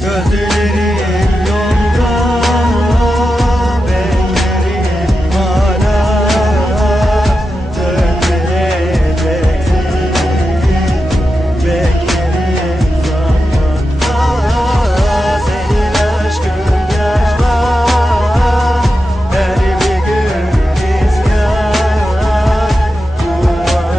Gözlerim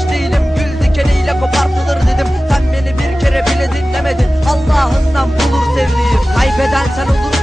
taş değilim. Gül dikeniyle kopartılır dedim. Sen beni bir kere bile dinlemedin. Allah'ından bulur sevdiğim. Kaybeden sen olur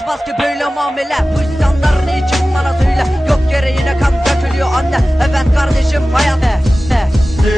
Yakışmaz ki böyle muamele. Bu isyanlar ne için bana söyle? Yok yere yine kan dökülüyor anne. Evet kardeşim hayat Ne, ne?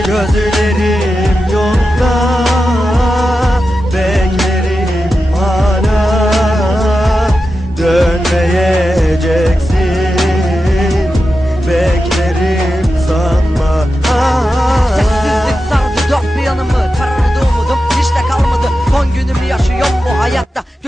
Gözleri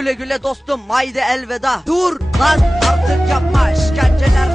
güle güle dostum haydi elveda. Dur lan artık yapma işkenceler.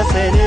hacer